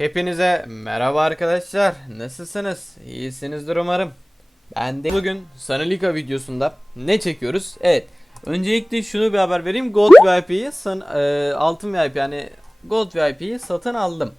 Hepinize merhaba arkadaşlar. Nasılsınız? İyisinizdir umarım. Ben de bugün Sanalika videosunda ne çekiyoruz? Evet. Öncelikle şunu bir haber vereyim. Gold VIP'yi e, altın VIP yani Gold VIP'yi satın aldım.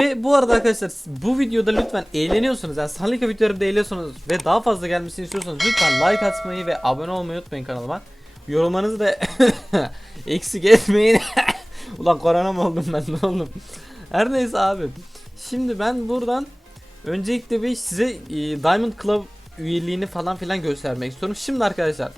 Ve bu arada arkadaşlar bu videoda lütfen eğleniyorsunuz. Yani Sanalika videolarımda eğleniyorsunuz ve daha fazla gelmesini istiyorsanız lütfen like atmayı ve abone olmayı unutmayın kanalıma. Yorumlarınızı da eksik etmeyin. Ulan korona mı oldum ben ne oldum? Her neyse abi. Şimdi ben buradan öncelikle bir size e, Diamond Club üyeliğini falan filan göstermek istiyorum. Şimdi arkadaşlar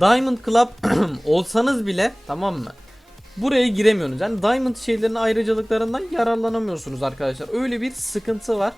Diamond Club olsanız bile tamam mı? Buraya giremiyorsunuz. Yani Diamond şeylerin ayrıcalıklarından yararlanamıyorsunuz arkadaşlar. Öyle bir sıkıntı var.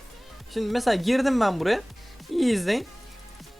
Şimdi mesela girdim ben buraya. İyi izleyin.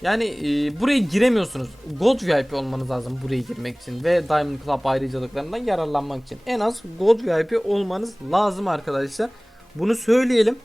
Yani e, buraya giremiyorsunuz. Gold VIP olmanız lazım buraya girmek için ve Diamond Club ayrıcalıklarından yararlanmak için. En az Gold VIP olmanız lazım arkadaşlar. Bunu söyleyelim.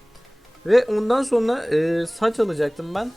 Ve ondan sonra e, saç alacaktım ben.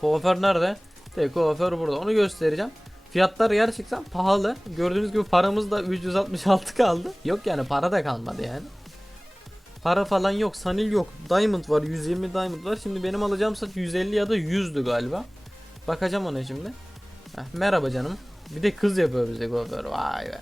Kuaför nerede? De kuaför burada. Onu göstereceğim. Fiyatlar gerçekten pahalı. Gördüğünüz gibi paramız da 366 kaldı. Yok yani para da kalmadı yani. Para falan yok. Sanil yok. Diamond var. 120 diamond var. Şimdi benim alacağım saç 150 ya da 100'dü galiba. Bakacağım ona şimdi. Heh, merhaba canım. Bir de kız yapıyor bize kuaför. Vay be.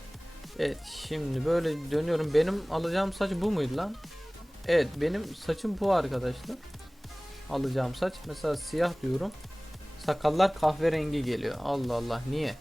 Evet şimdi böyle dönüyorum. Benim alacağım saç bu muydu lan? Evet benim saçım bu arkadaşlar. Alacağım saç. Mesela siyah diyorum. Sakallar kahverengi geliyor. Allah Allah niye?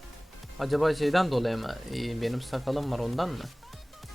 Acaba şeyden dolayı mı? Ee, benim sakalım var ondan mı?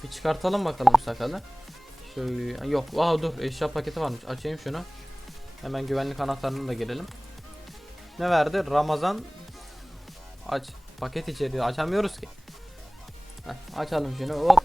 Bir çıkartalım bakalım sakalı. Şöyle yok. Aa dur eşya paketi varmış. Açayım şunu. Hemen güvenlik anahtarını da girelim. Ne verdi? Ramazan aç. Paket içeriği açamıyoruz ki. Heh, açalım şunu. Hop.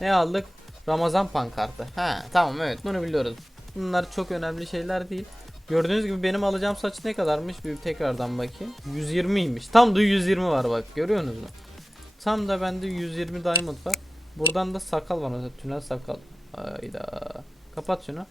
Ne aldık? Ramazan pankartı. Ha tamam evet bunu biliyoruz. Bunlar çok önemli şeyler değil. Gördüğünüz gibi benim alacağım saç ne kadarmış? Bir tekrardan bakayım. 120'ymiş. Tam da 120 var bak. Görüyorsunuz mu? Tam da bende 120 diamond var. Buradan da sakal var mesela. Tünel sakal. Hayda. Kapat şunu.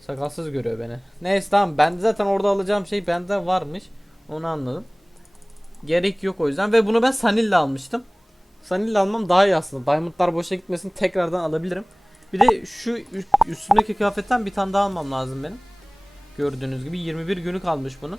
Sakalsız görüyor beni. Neyse tamam. Ben zaten orada alacağım şey bende varmış. Onu anladım. Gerek yok o yüzden. Ve bunu ben Sanil'le almıştım. Sanil'le almam daha iyi aslında. Diamondlar boşa gitmesin tekrardan alabilirim. Bir de şu üstündeki kıyafetten bir tane daha almam lazım benim. Gördüğünüz gibi 21 günü kalmış bunun.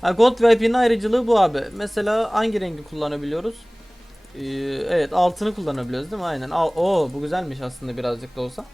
Ha, Gold VIP'nin ayrıcılığı bu abi. Mesela hangi rengi kullanabiliyoruz? Ee, evet altını kullanabiliyoruz değil mi? Aynen. Al Oo bu güzelmiş aslında birazcık da olsa.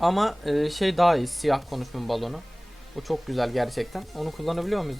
Ama e, şey daha iyi siyah konuşma balonu. O çok güzel gerçekten. Onu kullanabiliyor muyuz?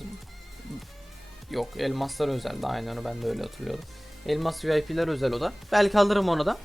Yok elmaslar özel de aynen onu ben de öyle hatırlıyordum. Elmas VIP'ler özel o da. Belki alırım onu da.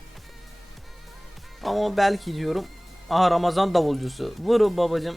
Ama belki diyorum. Aha Ramazan davulcusu. Vur babacım.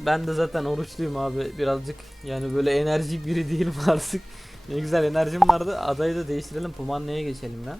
Ben de zaten oruçluyum abi birazcık. Yani böyle enerjik biri değilim artık. Ne güzel enerjim vardı. Adayı da değiştirelim. Pumanlı'ya geçelim ya.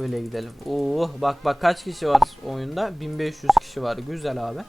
Öyle gidelim. Oo bak bak kaç kişi var oyunda? 1500 kişi var. Güzel abi.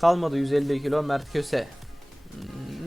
Kalmadı 150 kilo Mert Köse.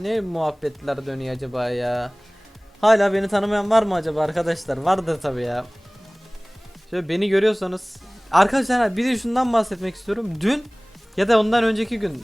Ne muhabbetler dönüyor acaba ya? Hala beni tanımayan var mı acaba arkadaşlar? Vardır tabi ya. Şöyle beni görüyorsanız Arkadaşlar bir de şundan bahsetmek istiyorum. Dün ya da ondan önceki gün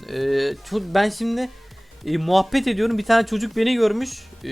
ben şimdi e, muhabbet ediyorum. Bir tane çocuk beni görmüş. E,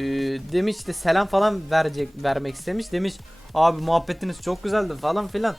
demiş işte selam falan verecek vermek istemiş. Demiş abi muhabbetiniz çok güzeldi falan filan.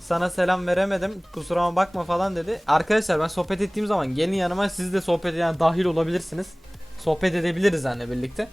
Sana selam veremedim. Kusuruma bakma falan dedi. Arkadaşlar ben sohbet ettiğim zaman gelin yanıma siz de sohbet yani dahil olabilirsiniz. Sohbet edebiliriz hani birlikte.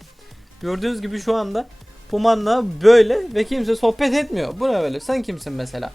Gördüğünüz gibi şu anda Pumanla böyle ve kimse sohbet etmiyor. Bu ne böyle? Sen kimsin mesela?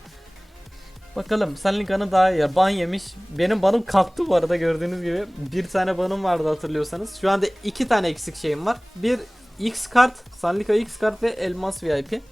Bakalım Sanlika'nın daha iyi. Ban yemiş. Benim banım kalktı bu arada gördüğünüz gibi. Bir tane banım vardı hatırlıyorsanız. Şu anda iki tane eksik şeyim var. Bir X kart, Sanlika X kart ve Elmas VIP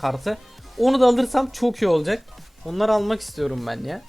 kartı. Onu da alırsam çok iyi olacak. Onları almak istiyorum ben ya.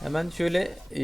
Hemen şöyle e,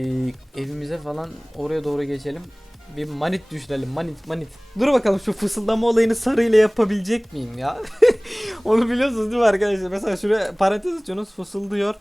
evimize falan oraya doğru geçelim. Bir manit düşünelim. Manit manit. Dur bakalım şu fısıldama olayını sarıyla yapabilecek miyim ya? Onu biliyorsunuz değil mi arkadaşlar? Mesela şuraya parantez açıyorsunuz fısıldıyor.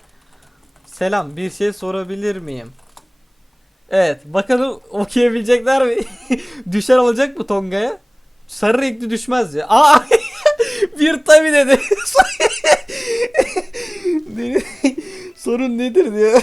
Selam bir şey sorabilir miyim? Evet bakalım okuyabilecekler mi? Düşer olacak mı Tonga'ya? Sarı renkli düşmez ya. Aa! bir tabi dedi. Sorun nedir diyor.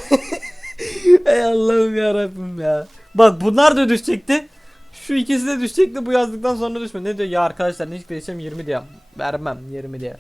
Ey Allah'ım ya Rabbim ya. Bak bunlar da düşecekti. Şu ikisi de düşecekti bu yazdıktan sonra düşme. Ne diyor ya arkadaşlar ne değişeceğim 20 diye. Vermem 20 diye.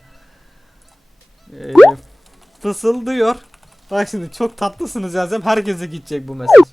Ee, fısıldıyor. Bak şimdi çok tatlısınız yazsam herkese gidecek bu mesaj.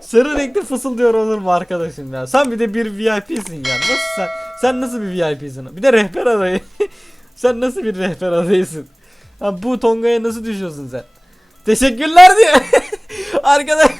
Sarı renkli fısıldıyor olur mu arkadaşım ya? Sen bir de bir VIP'sin ya. Nasıl sen? Sen nasıl bir VIP'sin? Bir de rehber adayı. sen nasıl bir rehber adayısın? Ha, bu Tonga'ya nasıl düşüyorsun sen? Teşekkürler diyor. Arkadaş.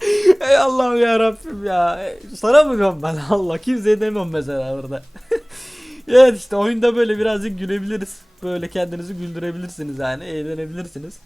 Ey Allah'ım ya Rabbim ya. Sana mı diyorum ben Allah kimseye demiyorum mesela burada. evet işte oyunda böyle birazcık gülebiliriz. Böyle kendinizi güldürebilirsiniz yani eğlenebilirsiniz.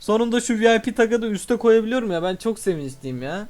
Sonunda şu VIP tagı da üste koyabiliyorum ya ben çok sevinçliyim ya.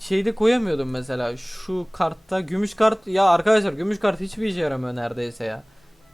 Şeyde koyamıyordum mesela şu kartta gümüş kart ya arkadaşlar gümüş kart hiçbir işe yaramıyor neredeyse ya.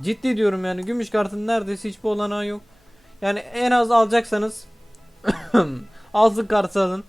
Ciddi diyorum yani gümüş kartın neredeyse hiçbir olanağı yok. Yani en az alacaksanız altın kart alın.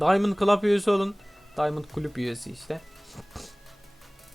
Diamond Club üyesi olun. Diamond Kulüp üyesi işte.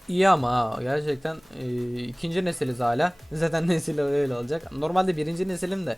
İyi ama gerçekten e, ikinci nesiliz hala. Zaten nesil öyle olacak. Normalde birinci nesilim de.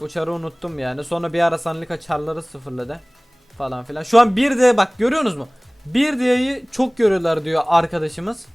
Uçarı unuttum yani. Sonra bir ara sanlık çarları sıfırladı. Falan filan. Şu an bir de bak görüyorsunuz mu? Bir diye'yi çok görüyorlar diyor arkadaşımız.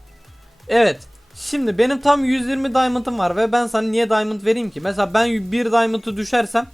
Evet. Şimdi benim tam 120 diamond'ım var ve ben sana niye diamond vereyim ki? Mesela ben bir diamond'ı düşersem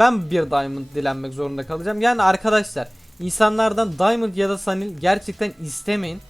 ben bir diamond dilenmek zorunda kalacağım. Yani arkadaşlar insanlardan diamond ya da sanil gerçekten istemeyin.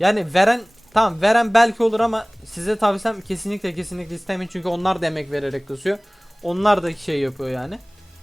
Yani veren tamam veren belki olur ama size tavsiyem kesinlikle kesinlikle istemeyin çünkü onlar da emek vererek kasıyor. Onlar da şey yapıyor yani.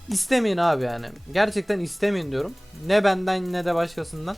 İstemeyin abi yani. Gerçekten istemeyin diyorum. Ne benden ne de başkasından.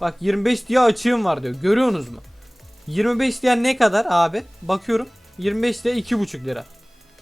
Bak 25 diye açığım var diyor. Görüyorsunuz mu? 25 diye ne kadar abi? Bakıyorum. 25 diye 2,5 lira.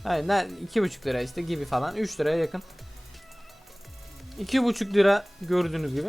Aynen 2,5 lira işte gibi falan. 3 liraya yakın. 2,5 lira gördüğünüz gibi.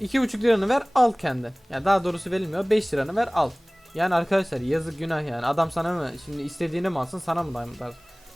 2,5 liranı ver al kendin. Yani daha doğrusu verilmiyor. 5 liranı ver al. Yani arkadaşlar yazık günah yani. Adam sana mı şimdi istediğini mi alsın sana mı alsın?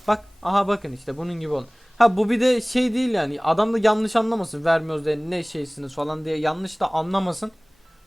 Bak aha bakın işte bunun gibi olun. Ha bu bir de şey değil yani adam da yanlış anlamasın vermiyoruz diye ne şeysiniz falan diye yanlış da anlamasın.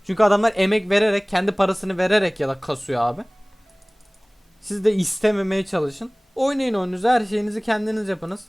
Çünkü adamlar emek vererek kendi parasını vererek ya da kasıyor abi. Siz de istememeye çalışın. Oynayın oyununuzu her şeyinizi kendiniz yapınız.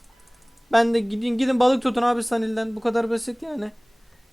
Ben de gidin gidin balık tutun abi Sanil'den bu kadar basit yani.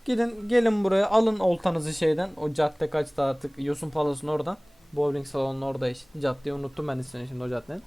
Gidin gelin buraya alın oltanızı şeyden o cadde kaçta artık Yosun Palas'ın oradan. Bowling salonunun orada işte caddeyi unuttum ben ismini şimdi o caddenin.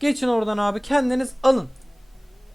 Geçin oradan abi kendiniz alın.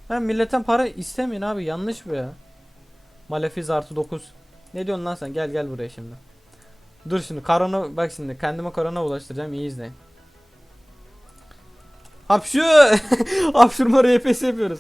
Ha milletten para istemeyin abi yanlış bu ya. Malefiz artı 9. Ne diyorsun lan sen gel gel buraya şimdi. Dur şimdi korona bak şimdi kendime korona bulaştıracağım iyi izleyin. Hapşu! Hapşurma RPS yapıyoruz.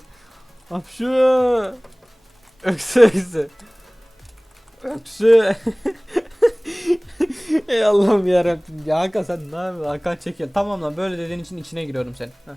Hapşu! Öksü öksü. Öksü. Ey Allah'ım yarabbim. Ya Hakan sen ne yapıyorsun? Hakan çekil. Tamam lan böyle dediğin için içine giriyorum senin. Heh.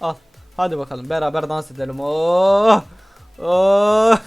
Al. Hadi bakalım beraber dans edelim. Oh! Oh!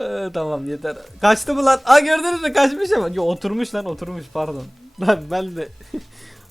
Ee, tamam yeter. Kaçtı mı lan? Aa gördünüz mü? Kaçmış ama. Yo oturmuş lan oturmuş pardon. Lan ben de.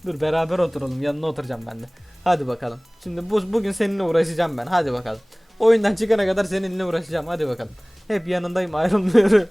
Dur beraber oturalım. Yanına oturacağım ben de. Hadi bakalım. Şimdi bu bugün seninle uğraşacağım ben. Hadi bakalım. Oyundan çıkana kadar seninle uğraşacağım. Hadi bakalım. Hep yanındayım ayrılmıyorum.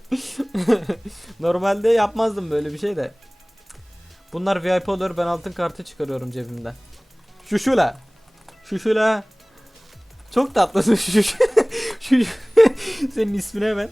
Normalde yapmazdım böyle bir şey de. Bunlar VIP oluyor ben altın kartı çıkarıyorum cebimden. Şu şu la. Şu şu la. Çok tatlısın şu şu. şu Senin ismine ben.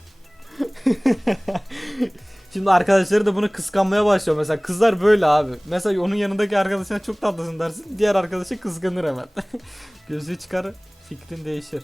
Şimdi arkadaşları da bunu kıskanmaya başlıyor. Mesela kızlar böyle abi. Mesela onun yanındaki arkadaşına çok tatlısın dersin. Diğer arkadaşı kıskanır hemen. Gözü çıkar fikrin değişir.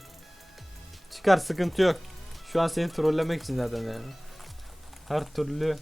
Çıkar sıkıntı yok. Şu an seni trollemek için zaten yani. Her türlü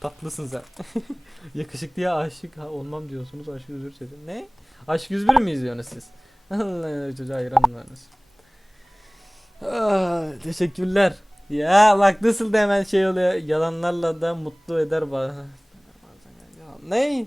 tatlısın sen. Yakışıklıya aşık ha, olmam diyorsunuz. Aşk 101 sesi. Ne? Aşk 101 mi izliyorsunuz siz? Allah çocuğa hayranlarınız. Ah, teşekkürler. Ya bak nasıl da hemen şey oluyor. Yalanlarla da mutlu eder. Ya, ne?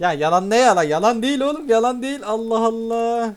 Ya yalan ne yalan? Yalan değil oğlum. Yalan değil. Allah Allah.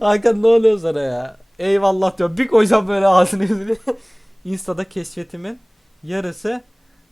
Hakan ne oluyor sana ya? Eyvallah diyor. Bir koyacağım böyle ağzını. Insta'da keşfetimin yarısı.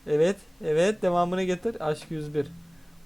Evet, evet devamını getir. Aşk 101.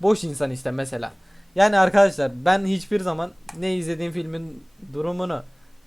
Boş insan işte mesela. Yani arkadaşlar ben hiçbir zaman ne izlediğim filmin durumunu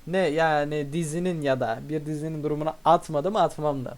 ne yani dizinin ya da bir dizinin durumunu atmadım atmam da.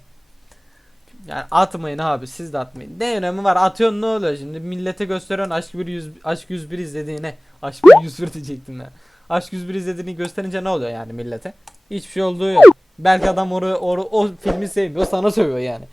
Yani atmayın abi siz de atmayın. Ne önemi var atıyorsun ne oluyor şimdi millete gösteriyorsun aşk 100 aşk 101 izlediğine. Aşk 101 diyecektim ben. Aşk 101 izlediğini gösterince ne oluyor yani millete? Hiçbir şey olduğu yok. Belki adam oru, oru, o filmi sevmiyor sana sövüyor yani.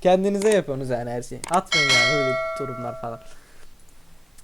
Kendinize yapıyorsunuz yani her şeyi. Atmayın yani öyle durumlar falan.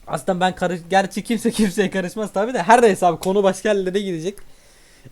Aslında ben karış gerçi kimse kimseye karışmaz tabi de her neyse abi konu başka yerlere gidecek.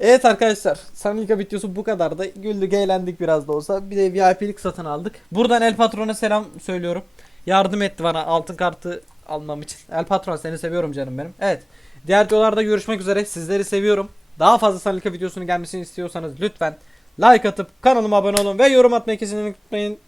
Evet arkadaşlar Sanlika videosu bu kadar da güldük eğlendik biraz da olsa bir de VIP'lik satın aldık. Buradan El Patron'a selam söylüyorum. Yardım etti bana altın kartı almam için. El Patron seni seviyorum canım benim. Evet diğer videolarda görüşmek üzere sizleri seviyorum. Daha fazla Sanlika videosunun gelmesini istiyorsanız lütfen like atıp kanalıma abone olun ve yorum atmayı kesinlikle unutmayın.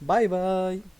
Bay bay.